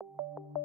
you